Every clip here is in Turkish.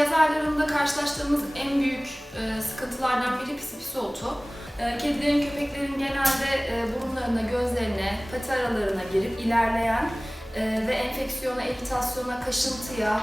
aylarında karşılaştığımız en büyük e, sıkıntılardan biri pisi pisi otu. E, kedilerin, köpeklerin genelde e, burunlarına, gözlerine, pati aralarına girip ilerleyen ve enfeksiyona, iritasyona, kaşıntıya,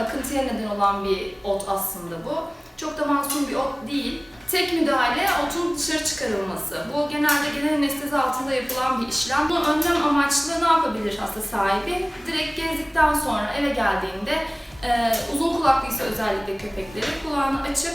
akıntıya neden olan bir ot aslında bu. Çok da masum bir ot değil. Tek müdahale otun dışarı çıkarılması. Bu genelde genel anestezi altında yapılan bir işlem. Bunu önlem amaçlı ne yapabilir hasta sahibi? Direkt gezdikten sonra eve geldiğinde e, uzun kulaklıysa özellikle köpekleri kulağını açıp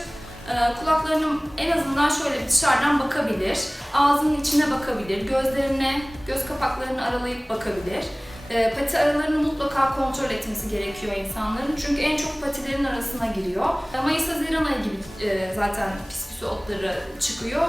e, kulaklarının en azından şöyle dışarıdan bakabilir. Ağzının içine bakabilir. Gözlerine, göz kapaklarını aralayıp bakabilir. E, pati aralarını mutlaka kontrol etmesi gerekiyor insanların. Çünkü en çok patilerin arasına giriyor. E, Mayıs-Haziran ayı gibi e, zaten pis otları çıkıyor.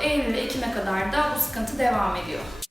E, Eylül ile Ekim'e kadar da bu sıkıntı devam ediyor.